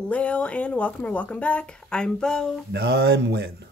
Hello and welcome or welcome back. I'm Bo. And I'm Win.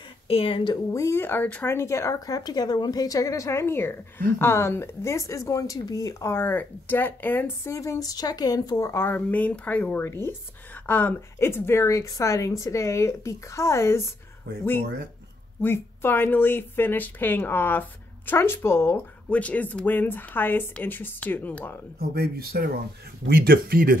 And we are trying to get our crap together one paycheck at a time here. Mm-hmm. Um, this is going to be our debt and savings check in for our main priorities. Um, it's very exciting today because Wait we, for it. we finally finished paying off Trunchbull, which is Win's highest interest student loan. Oh, babe, you said it wrong. We defeated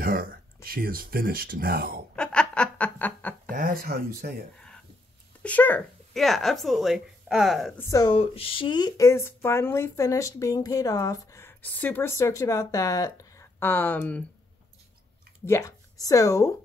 her. She is finished now. That's how you say it. Sure. Yeah, absolutely. Uh, so she is finally finished being paid off. Super stoked about that. Um, yeah. So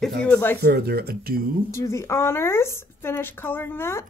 if Without you would like further ado, do the honors, finish coloring that.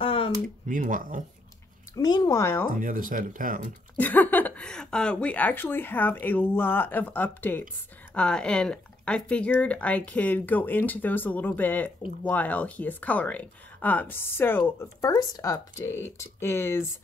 Um, meanwhile, meanwhile, on the other side of town, uh, we actually have a lot of updates, uh, and I figured I could go into those a little bit while he is coloring. Um, so, first update is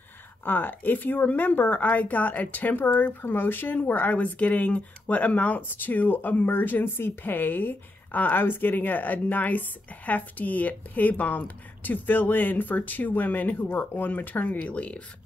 uh, if you remember, I got a temporary promotion where I was getting what amounts to emergency pay. Uh, I was getting a, a nice hefty pay bump to fill in for two women who were on maternity leave.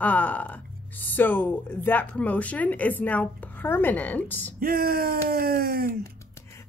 Uh, so that promotion is now permanent. Yay!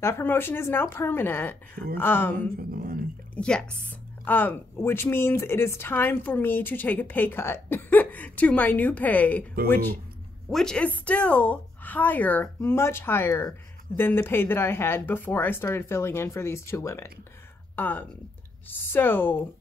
That promotion is now permanent. Um, yes. Um, which means it is time for me to take a pay cut to my new pay, Boo. which which is still higher, much higher than the pay that I had before I started filling in for these two women. Um, so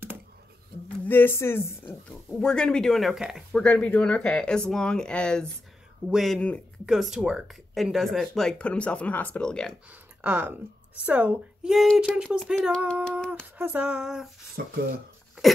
this is we're going to be doing okay. We're going to be doing okay as long as Win goes to work and doesn't yes. like put himself in the hospital again. Um, so yay, Trunchbull's paid off! Huzzah! Sucker.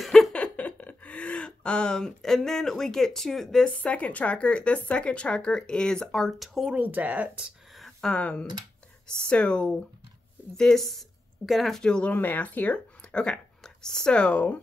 um, and then we get to this second tracker. This second tracker is our total debt. Um, so this I'm gonna have to do a little math here. Okay, so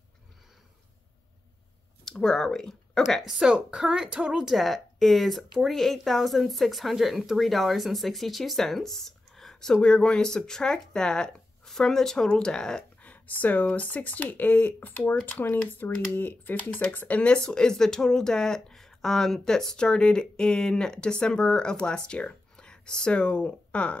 where are we? Okay, so current total debt is $48,603.62. So we're going to subtract that from the total debt. So 68, 423, 56. And this is the total debt um, that started in December of last year. So uh,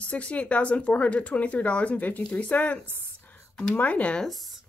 $68,423.53 minus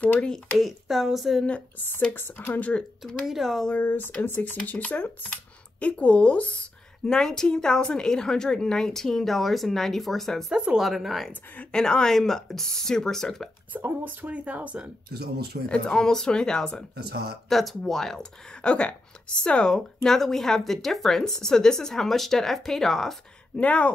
$48,603.62 equals $19,819.94. That's a lot of nines. And I'm super stoked about it. It's almost 20,000. It's almost 20,000. It's almost 20,000. That's hot. That's wild. Okay. So now that we have the difference, so this is how much debt I've paid off. Now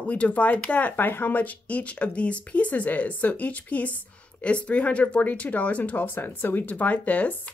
we divide that by how much each of these pieces is. So each piece is $342.12. So we divide this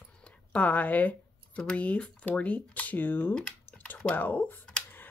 by 342.12.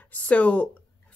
So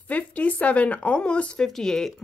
57, almost 58,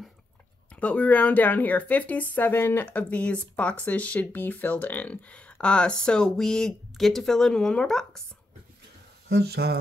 but we round down here. 57 of these boxes should be filled in. Uh, so we get to fill in one more box.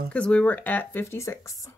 Because we were at 56.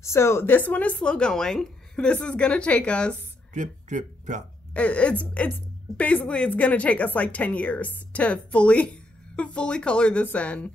So this one is slow going. This is going to take us drip, drip, drop. It's it's basically it's gonna take us like 10 years to fully fully color this in.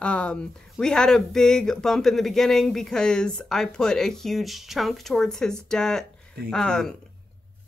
Um, we had a big bump in the beginning because I put a huge chunk towards his debt um,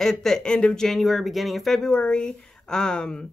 at the end of January, beginning of February. Um,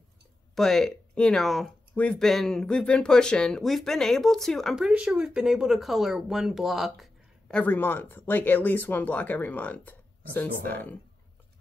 but you know, we've been we've been pushing. We've been able to. I'm pretty sure we've been able to color one block every month, like at least one block every month That's since so then.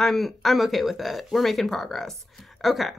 I'm I'm okay with it. We're making progress. Okay.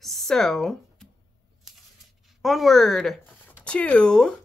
So onward to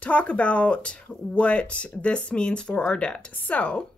talk about what this means for our debt. So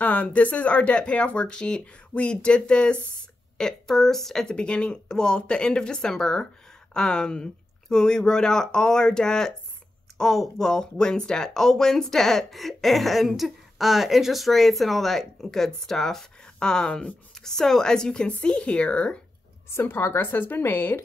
um, this is our debt payoff worksheet. We did this at first at the beginning, well, the end of December, um, when we wrote out all our debts, all, well, wins debt, all wins debt, and uh, interest rates and all that good stuff. Um, so as you can see here, some progress has been made.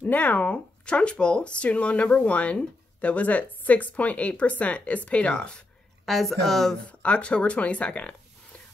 Now, Trunchbull, student loan number one, that was at 6.8% is paid off as of October 22nd.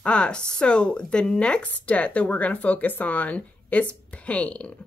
Uh, so the next debt that we're going to focus on is pain.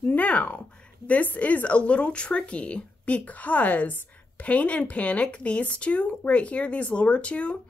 Now, this is a little tricky because pain and panic, these two right here, these lower two,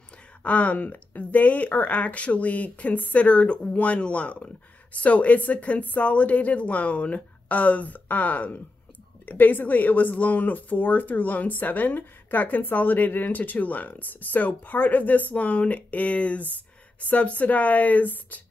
um, they are actually considered one loan. So it's a consolidated loan of um, basically it was loan four through loan seven got consolidated into two loans. So part of this loan is subsidized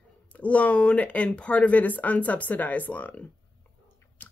loan and part of it is unsubsidized loan.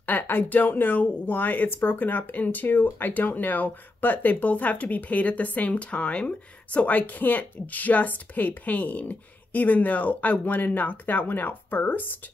I, don't know why it's broken up into, I don't know, but they both have to be paid at the same time. So I can't just pay pain, even though I want to knock that one out first.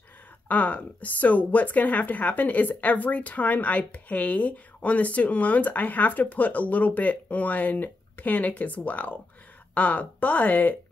Um, so what's going to have to happen is every time I pay on the student loans, I have to put a little bit on panic as well. Uh, but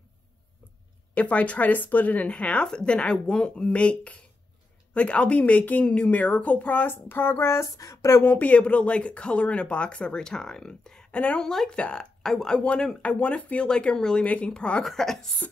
if I try to split it in half, then I won't make, like I'll be making numerical pro progress, but I won't be able to like color in a box every time. And I don't like that. I, I want to I want to feel like I'm really making progress,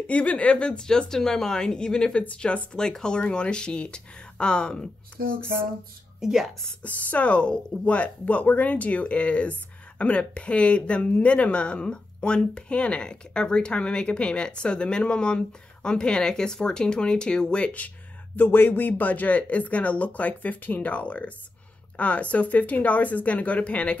even if it's just in my mind, even if it's just like coloring on a sheet. Um, Still counts. Yes. So what what we're gonna do is I'm gonna pay the minimum on Panic every time I make a payment. So the minimum on on Panic is 14.22, which the way we budget is gonna look like fifteen dollars. Uh, so $15 is going to go to panic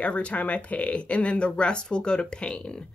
every time I pay, and then the rest will go to pain.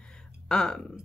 Um,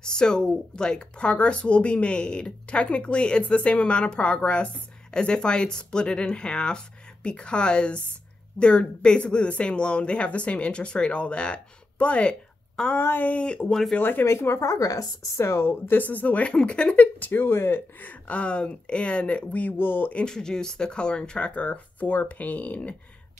so, like, progress will be made. Technically, it's the same amount of progress as if I had split it in half because they're basically the same loan. They have the same interest rate, all that. But I want to feel like I'm making more progress. So this is the way I'm going to do it. Um, and we will introduce the coloring tracker for pain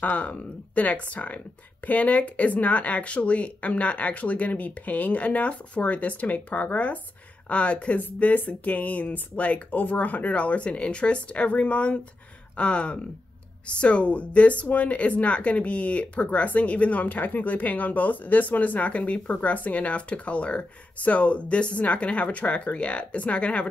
um, the next time. Panic is not actually, I'm not actually going to be paying enough for this to make progress because uh, this gains like over a $100 in interest every month. Um, so this one is not going to be progressing, even though I'm technically paying on both. This one is not going to be progressing enough to color. So this is not going to have a tracker yet. It's not going to have a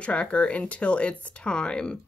tracker until it's time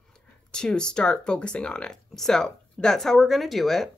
to start focusing on it. So that's how we're going to do it.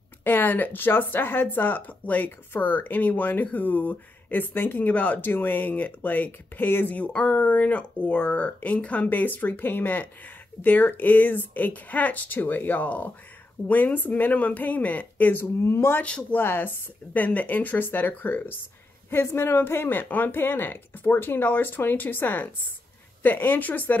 And just a heads up, like for anyone who is thinking about doing like pay as you earn or income based repayment, there is a catch to it, y'all. WIN's minimum payment is much less than the interest that accrues. His minimum payment on Panic, $14.22. The interest that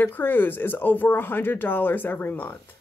accrues is over $100 every month.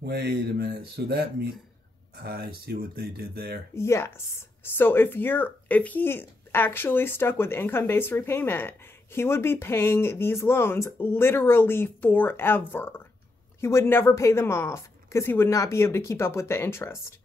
Wait a minute. So that means I see what they did there. Yes. So if you're if he actually stuck with income-based repayment, he would be paying these loans literally forever. He would never pay them off because he would not be able to keep up with the interest.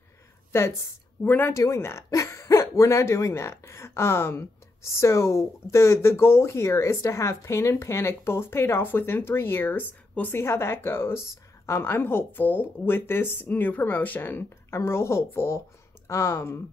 That's we're not doing that. we're not doing that. Um, so the the goal here is to have pain and panic both paid off within three years. We'll see how that goes. Um, I'm hopeful with this new promotion. I'm real hopeful um,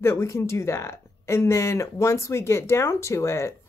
that we can do that. And then once we get down to it,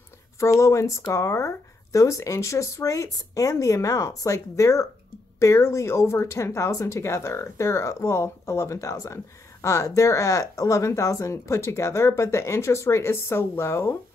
furlough and scar, those interest rates and the amounts, like they're barely over 10,000 together. They're, uh, well, 11,000. Uh, they're at 11,000 put together, but the interest rate is so low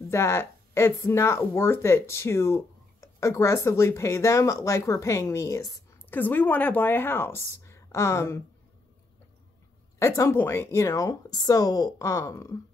that it's not worth it to aggressively pay them like we're paying these because we want to buy a house um, at some point, you know. So um,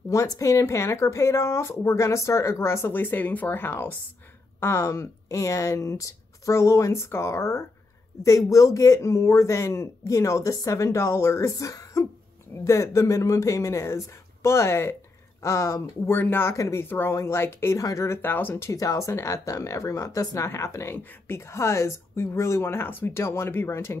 once Pain and Panic are paid off, we're going to start aggressively saving for a house. Um, and Furlough and Scar, they will get more than, you know, the $7 that the minimum payment is. But um, we're not going to be throwing like 800, 1000, 2000 at them every month. That's not happening because we really want a house. We don't want to be renting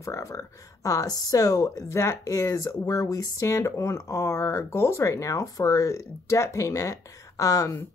forever. Uh, so that is where we stand on our goals right now for debt payment. Um,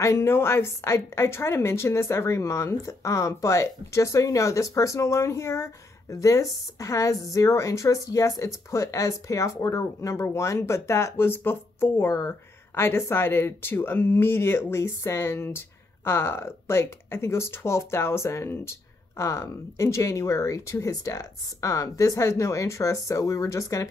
I know I've, I, I try to mention this every month, um, but just so you know, this personal loan here, This has zero interest. Yes, it's put as payoff order number one, but that was before I decided to immediately send, uh, like, I think it was 12,000 um, in January to his debts. Um, this has no interest, so we were just going to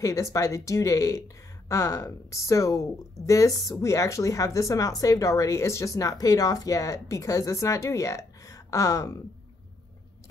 pay this by the due date. Um, so this, we actually have this amount saved already. It's just not paid off yet because it's not due yet. Um,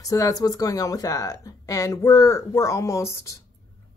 so that's what's going on with that. And we're, we're almost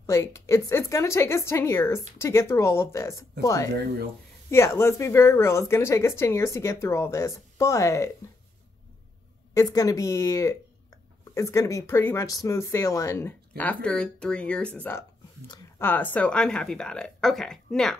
like, it's, it's going to take us 10 years to get through all of this, Let's but very real. Yeah, let's be very real. It's going to take us 10 years to get through all this, but it's going to be it's going to be pretty much smooth sailing after 3 years is up. Uh, so I'm happy about it. Okay. Now,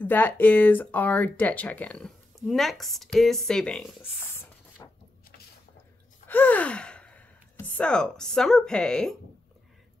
that is our debt check-in. Next is savings. so, summer pay,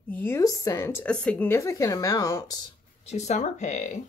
you sent a significant amount to summer pay.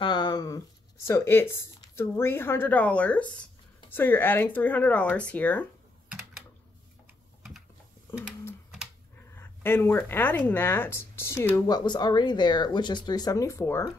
Um, so it's $300. So you're adding $300 here. And we're adding that to what was already there, which is 374.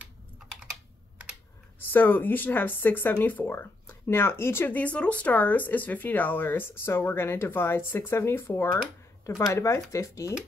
So you should have 674. Now each of these little stars is $50. So we're gonna divide 674 divided by 50.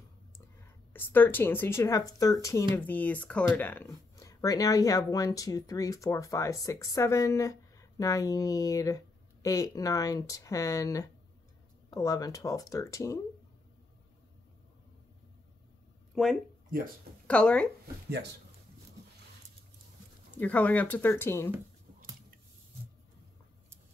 It's 13, so you should have 13 of these colored in. Right now you have one, two, three, four, five, six, seven. Now you need 8, 9, 10, 11, 12, 13. When? Yes. Coloring? Yes. You're coloring up to 13.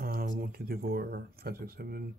Uh, one, two, three, four, five, six, seven.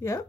Yep.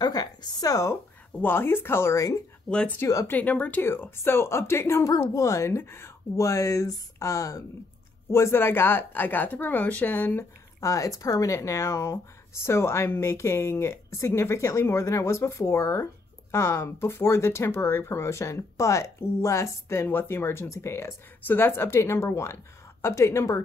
Okay, so while he's coloring, let's do update number two. So update number one was um, was that I got I got the promotion. Uh, it's permanent now, so I'm making significantly more than I was before. Um, before the temporary promotion, but less than what the emergency pay is. So that's update number one. Update number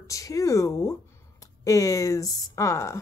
two is uh,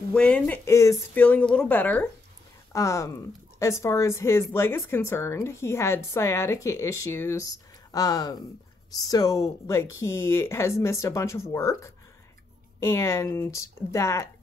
Win is feeling a little better. Um, as far as his leg is concerned, he had sciatica issues. Um, so, like, he has missed a bunch of work. And that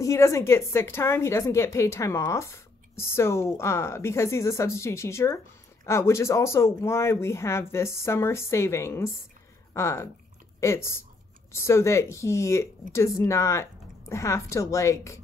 he doesn't get sick time, he doesn't get paid time off. So, uh, because he's a substitute teacher, uh, which is also why we have this summer savings. Uh, it's so that he does not have to like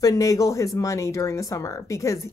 finagle his money during the summer because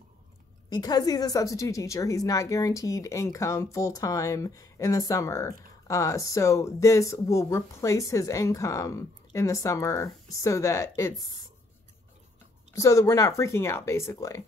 because he's a substitute teacher he's not guaranteed income full time in the summer. Uh, so this will replace his income in the summer so that it's so that we're not freaking out basically.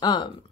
Um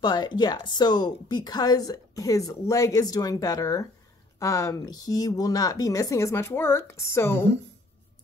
but yeah so because his leg is doing better um he will not be missing as much work so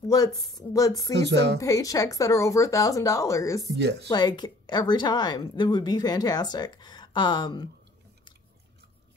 let's let's see some paychecks that are over a thousand dollars Yes. like every time that would be fantastic um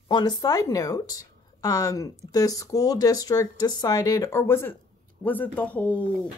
on a side note um the school district decided or was it was it the whole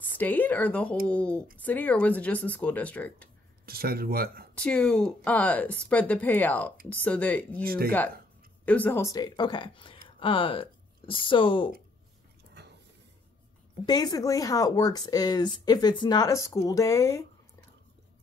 state or the whole city or was it just the school district Decided what? to uh spread the payout so that you State. got it was the whole state okay uh so basically how it works is if it's not a school day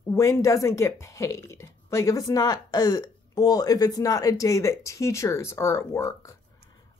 Win doesn't get paid. Like if it's not a well if it's not a day that teachers are at work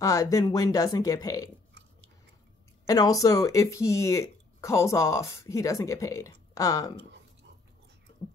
uh then Win doesn't get paid. And also if he calls off he doesn't get paid. Um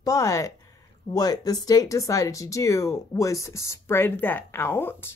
but what the state decided to do was spread that out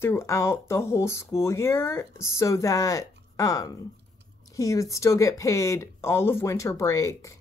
throughout the whole school year so that um, he would still get paid all of winter break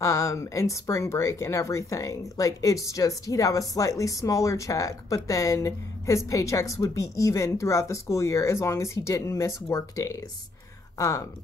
um, and spring break and everything. Like it's just he'd have a slightly smaller check, but then his paychecks would be even throughout the school year as long as he didn't miss work days. Um,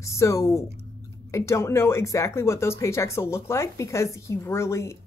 so I don't know exactly what those paychecks will look like because he really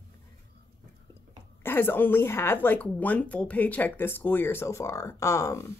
has only had like one full paycheck this school year so far. Um,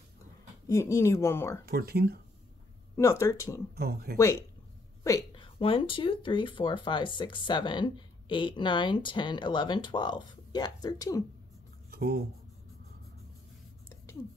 you, you need one more. 14? No, 13. Oh, okay. Wait, wait, 1, 2, 3, 4, 5, 6, 7, 8, 9, 10, 11, 12. Yeah, 13. Cool. 13.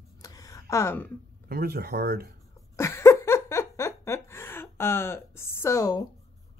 Um, Numbers are hard. uh, so,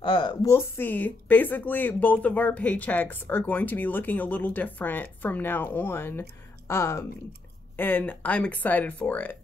uh, we'll see. Basically, both of our paychecks are going to be looking a little different from now on. Um, and I'm excited for it.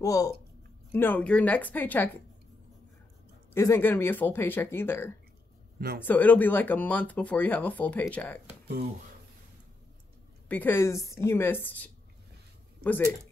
Well, no, your next paycheck isn't going to be a full paycheck either. No. So it'll be like a month before you have a full paycheck Ooh. because you missed. Was it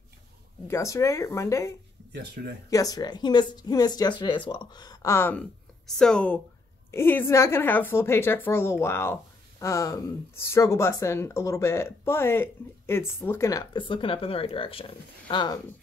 yesterday or Monday? Yesterday. Yesterday. He missed. He missed yesterday as well. Um, so he's not gonna have a full paycheck for a little while. Um, struggle bussing a little bit, but it's looking up. It's looking up in the right direction. Um,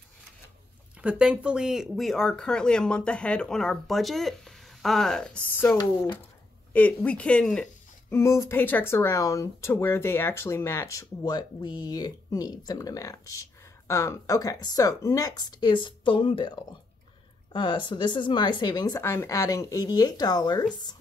but thankfully, we are currently a month ahead on our budget. Uh, so it we can move paychecks around to where they actually match what we need them to match. Um, okay, so next is phone bill. Uh, so this is my savings. I'm adding $88.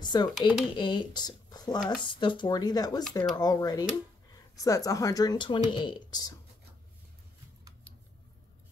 So 88 plus the 40 that was there already. So that's 128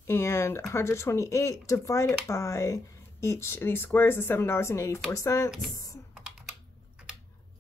and 128 divided by each of these squares is $7.84.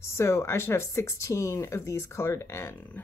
So I should have 16 of these colored in.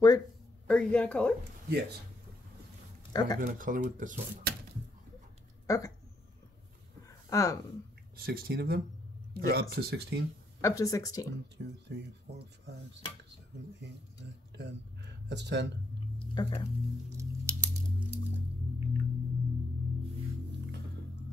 Where are you gonna color? Yes. Okay. I'm gonna color with this one. Okay. Um, 16 of them? Or Yes. up to 16? up to 16. 1, 2, 3, 4, 5, 6, 7, 8, 9, 10. That's 10. Okay.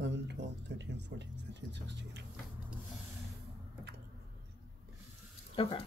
11, 12, 13, 14, 15, 16. Okay.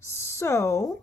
So,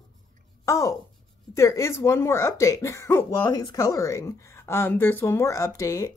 oh, there is one more update while he's coloring. Um, there's one more update.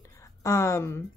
Um,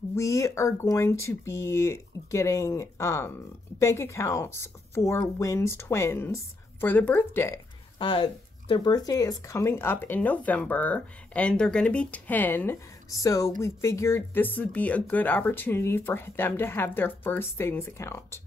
we are going to be getting um, bank accounts for Win's twins for their birthday. Uh, their birthday is coming up in November and they're going to be 10. So we figured this would be a good opportunity for them to have their first savings account.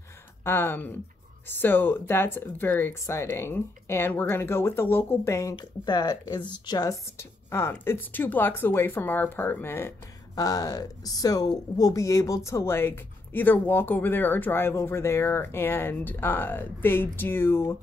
Um, so that's very exciting. And we're going to go with the local bank that is just, um, it's two blocks away from our apartment. Uh, so we'll be able to like either walk over there or drive over there. And uh, they do,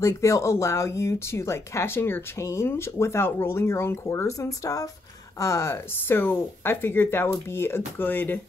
like, they'll allow you to like cash in your change without rolling your own quarters and stuff. Uh, so I figured that would be a good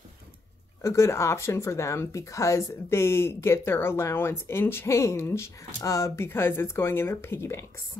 a good option for them because they get their allowance in change uh, because it's going in their piggy banks.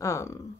Um,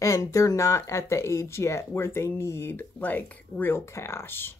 and they're not at the age yet where they need like real cash.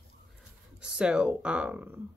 So, um,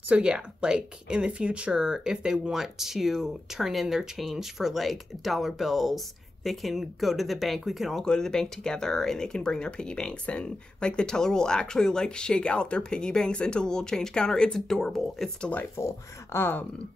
so yeah, like in the future, if they want to turn in their change for like dollar bills, they can go to the bank. We can all go to the bank together and they can bring their piggy banks and like the teller will actually like shake out their piggy banks into the little change counter. It's adorable. It's delightful. Um,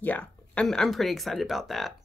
yeah, I'm, I'm pretty excited about that.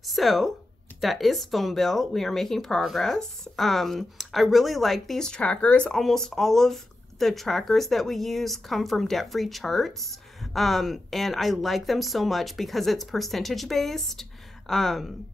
So that is phone bill. We are making progress. Um, I really like these trackers. Almost all of the trackers that we use come from debt free charts. Um, and I like them so much because it's percentage based. Um,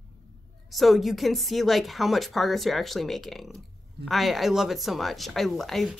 so you can see like how much progress you're actually making. Mm-hmm. I, I love it so much. I, I,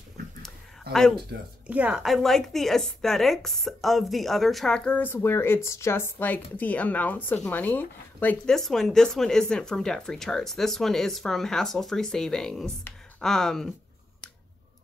I love it yeah, I like the aesthetics of the other trackers where it's just like the amounts of money. Like this one, this one isn't from Debt Free Charts. This one is from Hassle Free Savings. Um,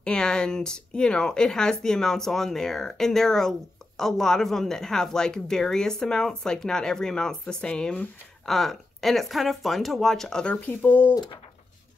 and, you know, it has the amounts on there. And there are a, a lot of them that have like various amounts, like not every amount's the same. Um, and it's kind of fun to watch other people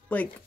like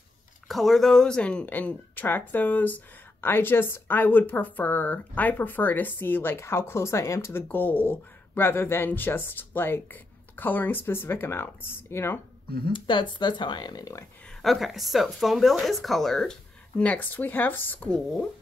color those and, and track those. I just I would prefer I prefer to see like how close I am to the goal rather than just like coloring specific amounts, you know? Mm-hmm. That's that's how I am anyway. Okay, so phone bill is colored. Next we have school.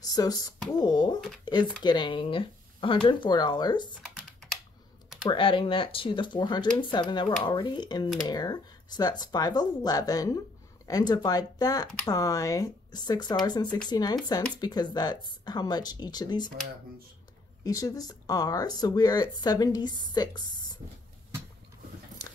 So school is getting $104. we're adding that to the 407 that were already in there. So that's 511 and divide that by $6.69 because that's how much each of these each of these are. So we're at 76.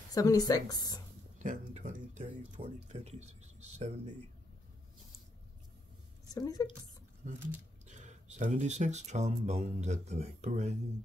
76. 10, 20, 30, 40, 50, 60, 70. 76? Mm -hmm. 76 trombones at the big parade.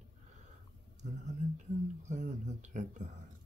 110 clarinets right behind.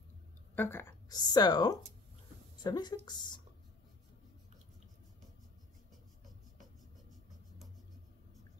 Okay, so 76.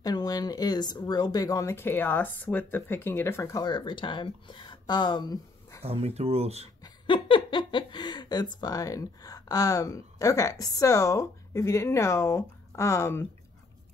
And Win is real big on the chaos with the picking a different color every time. Um, I'll make the rules. it's fine. Um, okay, so if you didn't know, um,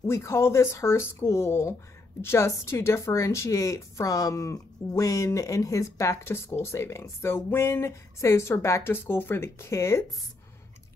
we call this her school just to differentiate from Win and his back to school savings. So Win saves for back to school for the kids,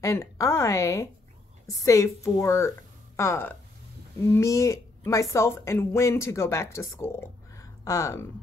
and I save for uh, me, myself, and Win to go back to school. Um,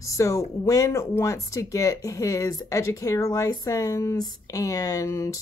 so Win wants to get his educator license and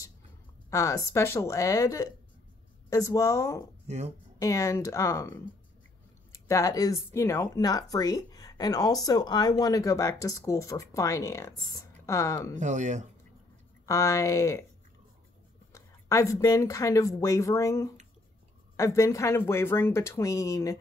uh, special ed as well. Yep. And um, that is, you know, not free. And also, I want to go back to school for finance. Um, Hell yeah. I I've been kind of wavering. I've been kind of wavering between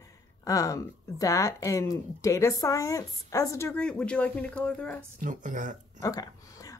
um, that and data science as a degree. Would you like me to color the rest? Nope, I got it. Okay.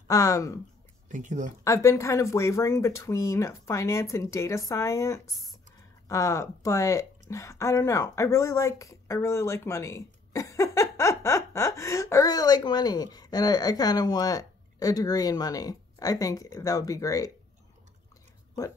Um, Thank you, though. I've been kind of wavering between finance and data science, uh, but I don't know. I really like I really like money. I really like money, and I, I kind of want a degree in money. I think that would be great. What?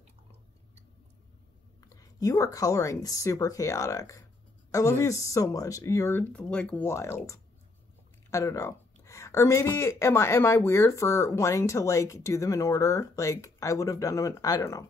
You are coloring super chaotic. I love yeah. you so much. You're like wild. I don't know. Or maybe am I am I weird for wanting to like do them in order? Like I would have done them in I don't know.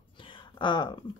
Um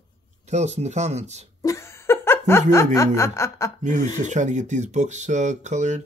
Tell us in the comments. who's really being weird? Me who's just trying to get these books uh, colored?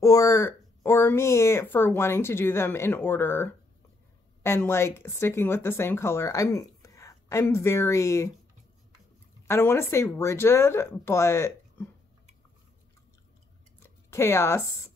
Or or me for wanting to do them in order and like sticking with the same color. I'm I'm very I don't want to say rigid, but chaos.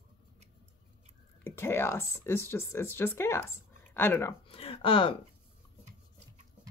Chaos. It's just it's just chaos. I don't know. Um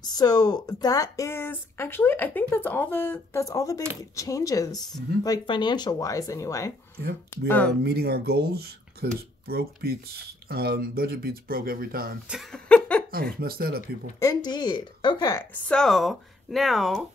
so that is actually I think that's all the that's all the big changes, mm-hmm. like financial wise anyway. Yep. We are um, meeting our goals because broke beats um, budget beats broke every time. I almost messed that up, people. Indeed. Okay, so now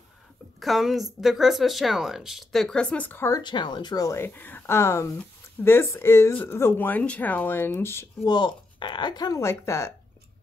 comes the Christmas challenge, the Christmas card challenge, really. Um, this is the one challenge. Well, I, kind of like that,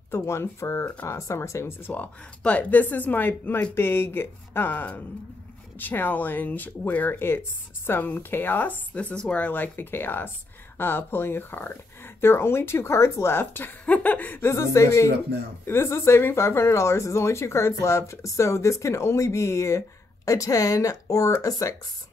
the one for uh, summer savings as well. But this is my my big um, challenge where it's some chaos. This is where I like the chaos. Uh, pulling a card. There are only two cards left. this is saving. This is saving five hundred dollars. There's only two cards left, so this can only be a 10, or a 6.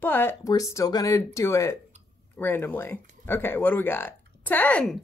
But we're still to do it randomly. Okay, what do we got? 10!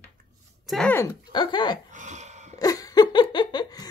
10! Okay.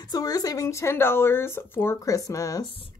so we're saving $10 for Christmas.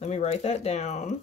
Let me write that down.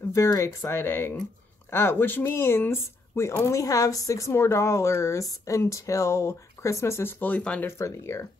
Very exciting. Uh, which means we only have six more dollars until Christmas is fully funded for the year.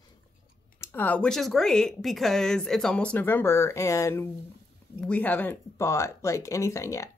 Uh, which is great because it's almost November and we haven't bought like anything yet.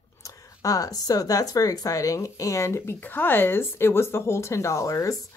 Uh, so that's very exciting. And because it was the whole $10,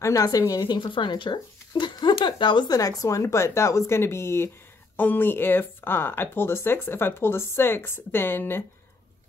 I'm not saving anything for furniture. that was the next one, but that was going to be only if uh, I pulled a six. If I pulled a six, then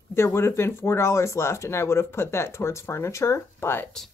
there would have been $4 left and I would have put that towards furniture. But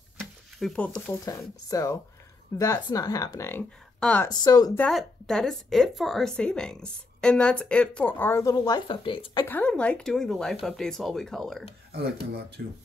we pulled the full 10. So that's not happening. Uh, so that that is it for our savings. And that's it for our little life updates. I kind of like doing the life updates while we color. I like that a lot too.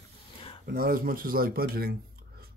But not as much as like budgeting.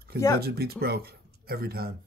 Because yep. budget beats broke every time.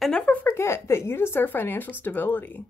And never forget that you deserve financial stability.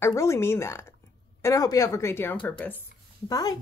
I really mean that. And I hope you have a great day on purpose. Bye.